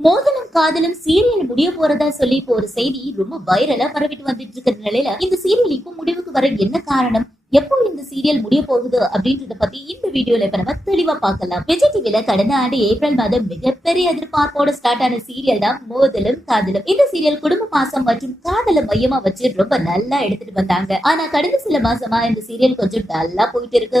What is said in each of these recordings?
மோதலும் காதலும் சீரியல் முடிய போறதா சொல்லி இப்போ ஒரு செய்தி ரொம்ப வைரலா பரவிட்டு வந்துட்டு இருக்கிற நிலையில இந்த சீரியல் இப்போ முடிவுக்கு வர என்ன காரணம்? எப்போ இந்த சீரியல் முடிய போகுது அப்படின்றத பத்தி இந்த வீடியோல இப்ப நம்ம தெளிவா பார்க்கலாம். விஜய் டிவில கடந்த ஆண்டு ஏப்ரல் மாதம் மிகப்பெரிய எதிர்பார்ப்போட ஸ்டார்ட் ஆன சீரியல் தான் மோதலும் காதலும். இந்த சீரியல் குடும்ப பாசம் மற்றும் காதலை மையமா வச்சு ரொம்ப நல்லா எடுத்துட்டு வந்தாங்க. ஆனா கடந்த சில மாசமா இந்த சீரியல் கொஞ்சம் டல்லா போயிட்டு இருக்கு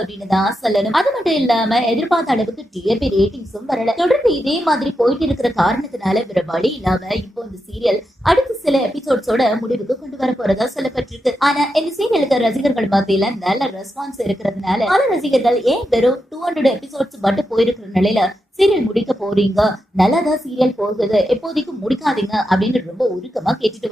அப்படின்னு தான் சொல்லணும். அது மட்டும் இல்லாம எதிர்பார்த்த அளவுக்கு டிஆர்பி ரேட்டிங்ஸும் வரல. தொடர்ந்து இதே மாதிரி போயிட்டு இருக்கிற காரணத்தினால வேற வழி இல்லாம இப்போ இந்த சீரியல் அடுத்த சில எபிசோட்ஸோட முடிவுக்கு கொண்டு வர போறதா சொல்லப்பட்டிருக்கு. ஆனா இந்த சீரியலுக்கு ரசிகர்கள் மத்தியில நல்ல ரெஸ்பான்ஸ் இருக்கிறதுனால பல ரசிகர்கள் ஏன் வெறும் டூ ஹண்ட்ரட் எபிசோட்ஸ் மட்டும் போயிருக்கிற நிலையில சீரியல் முடிக்க போறீங்க? நல்லதா சீரியல் போகுது. எப்போதைக்கும் முடிக்காதீங்க அப்படின்னு ரொம்ப உருக்கமா கேட்டுட்டு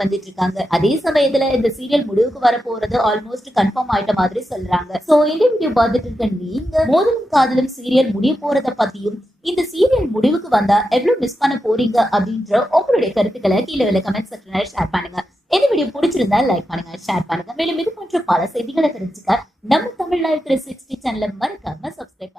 வந்துட்டு இருக்காங்க. அதே சமயத்துல இந்த சீரியல் முடிவுக்கு வர போறது ஆல்மோஸ்ட் கன்ஃபார்ம் ஆயிட்ட மாதிரி சொல்றாங்க. சோ இந்த வீடியோ பார்த்துட்டு இருக்க நீங்க மோதலும் காதலும் சீரியல் முடிய போறத பத்தியும் இந்த சீரியல் முடிவுக்கு வந்தா எவ்வளவு மிஸ் பண்ண போறீங்க அப்படின்ற உங்களுடைய கருத்துக்களை கீழே உள்ள கமெண்ட் செக்ஷன்ல ஷேர் பண்ணுங்க. இந்த வீடியோ பிடிச்சிருந்தா லைக் பண்ணுங்க ஷேர் பண்ணுங்க. மேலும் இது போன்ற பல செய்திகளை தெரிஞ்சுக்க நம்ம தமிழ் லைவ் த்ரீ சிக்ஸ்டி சேனலை மறக்காம சப்ஸ்கிரைப்